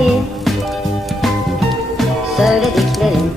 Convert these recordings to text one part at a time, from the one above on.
bildiğim Söylediklerin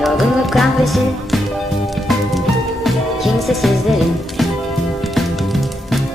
Yorgunluk kahvesi Kimsesizlerin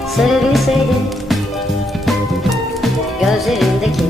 Sevebilseydin Gözlerindeki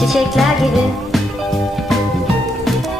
Çiçekler gibi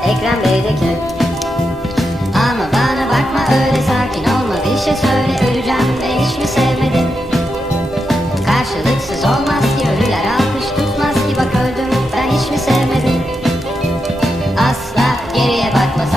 Ekrem Bey'deki. Ama bana bakma öyle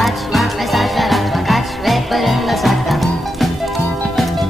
bakma saçma mesajlar atma Kaç ve barında saklan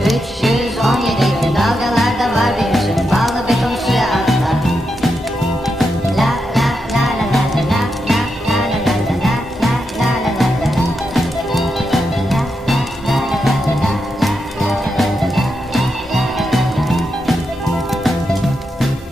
317 gün dalgalarda var bir hüzün Bağlı beton suya atla La la la la la la la la la la la la la la la la la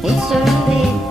Hiç sorun değil